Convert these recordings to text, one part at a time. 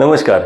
नमस्कार,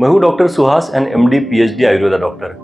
मैं हूँ doctor Suhas and MD PhD Ayurveda doctor.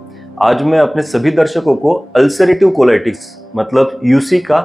आज मैं अपने सभी दर्शकों को अल्सरेटिव कोलाइटिस मतलब यूसी का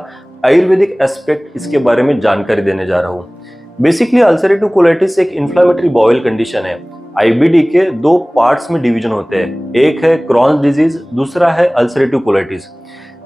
आयुर्वेदिक एस्पेक्ट इसके बारे में जानकारी देने जा रहा हूँ। बेसिकली अल्सरेटिव कोलाइटिस एक इन्फ्लामेटरी बॉयल कंडीशन है। आईबीडी के दो पार्ट्स में डिवीज़न होते हैं। एक है क्रॉन्स डिज़ीज़ दूसरा है अल्सरेटिव कोलाइटिस।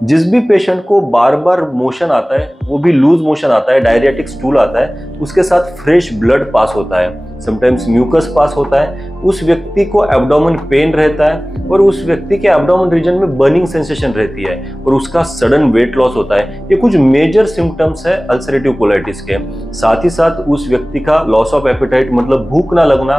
जिस भी पेशेंट को बार बार मोशन आता है, वो भी लूज मोशन आता है डायरियाटिक स्टूल आता है, उसके साथ फ्रेश ब्लड पास होता है। समटाइम्स म्यूकस पास होता है, उस व्यक्ति को एबडोमन पेन रहता है और उस व्यक्ति के एब्डोमन रीजन में बर्निंग सेंसेशन रहती है और उसका सडन वेट लॉस होता है। ये कुछ मेजर सिम्टम्स है अल्सरेटिव कोलाइटिस के। साथ ही साथ उस व्यक्ति का लॉस ऑफ़ एपिटाइट मतलब भूख ना लगना,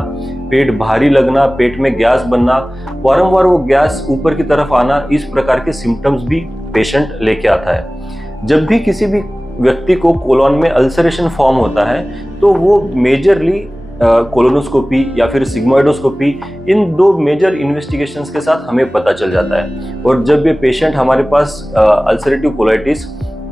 पेट भारी लगना, पेट में गैस बनना, वारंवार वो गैस ऊपर की तरफ़ आना, इस प्रकार के सिम्टम्स भी पेशेंट लेके आता है। जब भी किसी भी व्यक्ति को कोलोन में अल्सरेशन फॉर्म होता है तो वो मेजरली कोलोनोस्कोपी या फिर सिग्मोइडोस्कोपी इन दो मेजर इन्वेस्टिगेशंस के साथ हमें पता चल जाता है। और जब ये पेशेंट हमारे पास अल्सरेटिव कोलाइटिस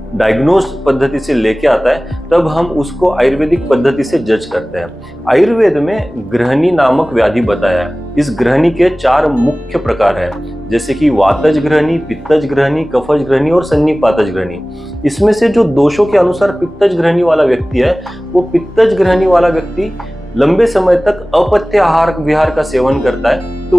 डायग्नोज पद्धति से लेके आता है, तब हम उसको आयुर्वेदिक पद्धति से जज करते हैं। आयुर्वेद में ग्रहणी नामक व्याधि बताया है। इस ग्रहणी के चार मुख्य प्रकार है, जैसे कि वातज ग्रहणी पित्तज ग्रहणी कफज ग्रहणी और सन्निपातज ग्रहणी इसमें से जो दोषों के अनुसार पित्तज ग्रहणी वाला व्यक्ति है, वो पित्तज ग्रहणी वाला व्यक्ति लंबे समय तक अपत्य आहार विहार का सेवन करता है तो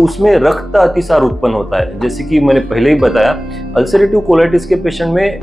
उसमें रक्त अतिसार उत्पन्न होता है। जैसे कि मैंने पहले ही बताया, अल्सरेटिव कोलाइटिस के पेशेंट में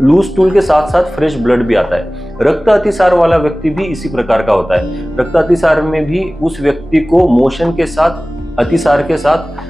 लूज टूल के साथ साथ फ्रेश ब्लड भी आता है। रक्त अतिसार वाला व्यक्ति भी इसी प्रकार का होता है। रक्त अतिसार में भी उस व्यक्ति को मोशन के साथ, अतिसार के साथ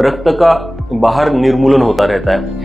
रक्त का बाहर निर्मूलन होता रहता है।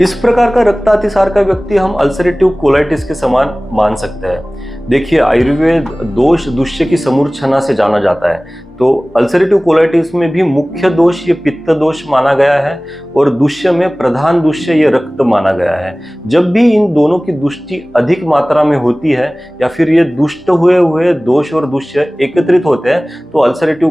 इस प्रकार का रक्तातिसार का व्यक्ति हम अल्सरेटिव कोलाइटिस के समान मान सकते हैं। देखिए, आयुर्वेद दोष, दुष्य की समूर्छना से जाना जाता है। तो अल्सरेटिव कोलाइटिस में भी मुख्य दोष ये पित्त दोष माना गया है और दुष्य में प्रधान दुष्य ये रक्त माना गया है। जब भी इन दोनों की दुष्टि अधिक मात्रा में होती है या फिर ये दुष्ट हुए हुए दोष और दुष्य एकत्रित होते हैं तो अल्सरेटिव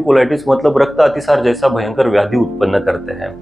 कोलाइटिस मतलब रक्त अतिसार जैसा भयंकर व्याधि उत्पन्न करते हैं।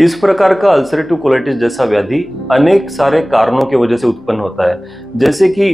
इस प्रकार का अल्सरेटिव कोलाइटिस जैसा व्याधि अनेक सारे कारणों की वजह से उत्पन्न होता है। जैसे कि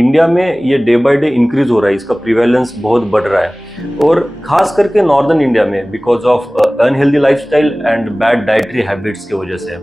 इंडिया में ये डे बाय डे इंक्रीज हो रहा है, इसका प्रिवेलेंस बहुत बढ़ रहा है। और खास करके नॉर्दर्न इंडिया में because of unhealthy lifestyle and bad dietary habits की वजह से।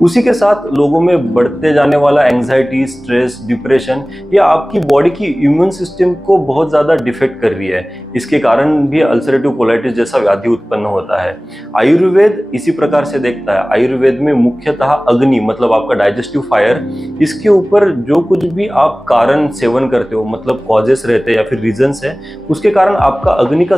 उसी के साथ लोगों में बढ़ते जाने वाला एंग्जाइटी स्ट्रेस डिप्रेशन या आपकी बॉडी की इम्यून सिस्टम को बहुत ज़्यादा डिफेक्ट कर रही है। इसके कारण भी अल्सरेटिव कोलाइटिस जैसा व्याधि उत्पन्न होता है। आयुर्वेद इसी प्रकार से देखता है। आयुर्वेद में मुख्यतः अग्नि मतलब आपका डाइजेस्टिव फायर इसके ऊपर जो कुछ भी आप कारण सेवन करते हो मतलब कॉजेस रहते हैं या फिर रीजंस है, उसके कारण आपका अग्नि का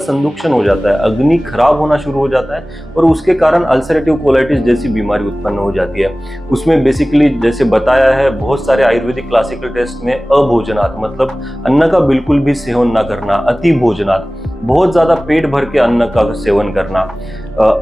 संदुक्षण हो जाता है। अग्नि खराब होना शुरू हो जाता है और उसके कारण अल्सरेटिव कोलाइटिस जैसी बीमारी उत्पन्न हो जाती है। उसमें बेसिकली जैसे बताया है बहुत सारे आयुर्वेदिक क्लासिकल टेस्ट में अभोजनात् मतलब अन्न का बिल्कुल भी सेवन ना करना अति भोजनात् बहुत ज़्यादा पेट भर के अन्न का सेवन करना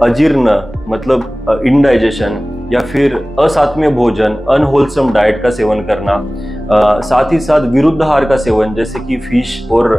अजीर्ण मतलब इनडाइजेशन या फिर असात्म्य भोजन अनहोलसम डाइट का सेवन करना आ, साथ ही साथ विरुद्ध आहार का सेवन जैसे कि फ़िश और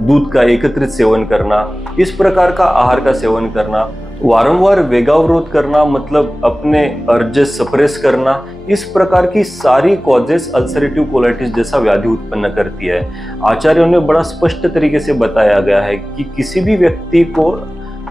दूध का एकत्रित सेवन करना, इस प्रकार का आहार का सेवन करना, वारंवार वेगावरोध करना मतलब अपने अर्जेस सप्रेस करना, इस प्रकार की सारी कॉजेस अल्सरेटिव कोलाइटिस जैसा व्याधि उत्पन्न करती है। आचार्यों ने बड़ा स्पष्ट तरीके से बताया गया है कि किसी भी व्यक्ति को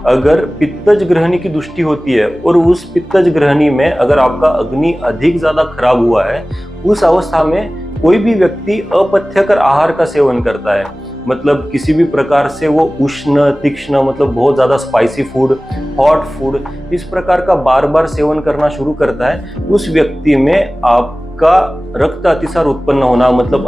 अगर पित्तज ग्रहणी की दृष्टि होती है और उस पित्तज ग्रहणी में अगर आपका अग्नि अधिक ज़्यादा खराब हुआ है, उस अवस्था में कोई भी व्यक्ति अपथ्यकर आहार का सेवन करता है। मतलब किसी भी प्रकार से वो उष्ण, तीक्ष्ण मतलब बहुत ज़्यादा स्पाइसी फ़ूड हॉट फ़ूड इस प्रकार का बार बार सेवन करना शुरू करता है, उस व्यक्ति में आप का रक्त अतिसार उत्पन्न होना मतलब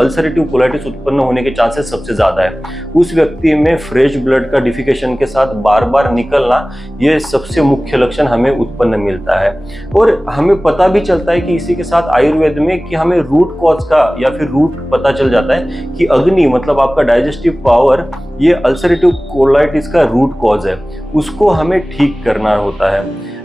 अल्सरेटिव कोलाइटिस उत्पन्न होने के चांसेस सबसे ज़्यादा है। उस व्यक्ति में फ्रेश ब्लड का डिफिकेशन के साथ बार बार निकलना, ये सबसे मुख्य लक्षण हमें उत्पन्न मिलता है। और हमें पता भी चलता है कि इसी के साथ आयुर्वेद में कि हमें रूट कॉज का या फिर रूट पता चल जाता है कि अग्नि मतलब आपका डाइजेस्टिव पावर ये अल्सरेटिव कोलाइटिस का रूट कॉज है। उसको हमें ठीक करना होता है।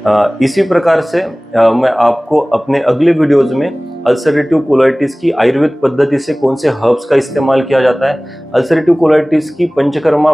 इसी प्रकार से मैं आपको अपने अगले वीडियोज़ में अल्सरेटिव कोलाइटिस की आयुर्वेद पद्धति से कौन से हर्ब्स का इस्तेमाल किया जाता है अल्सरेटिव कोलाइटिस की पंचकर्मा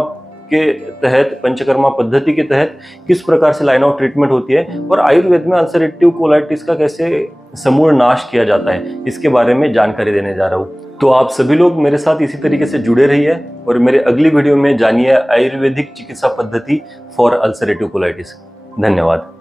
के तहत, पंचकर्मा पद्धति के तहत किस प्रकार से लाइन ऑफ़ ट्रीटमेंट होती है और आयुर्वेद में अल्सरेटिव कोलाइटिस का कैसे समूल नाश किया जाता है, इसके बारे में जानकारी देने जा रहा हूँ। तो आप सभी लोग मेरे साथ इसी तरीके से जुड़े रहिए और मेरे अगली वीडियो में जानिए आयुर्वेदिक चिकित्सा पद्धति फॉर अल्सरेटिव कोलाइटिस धन्यवाद।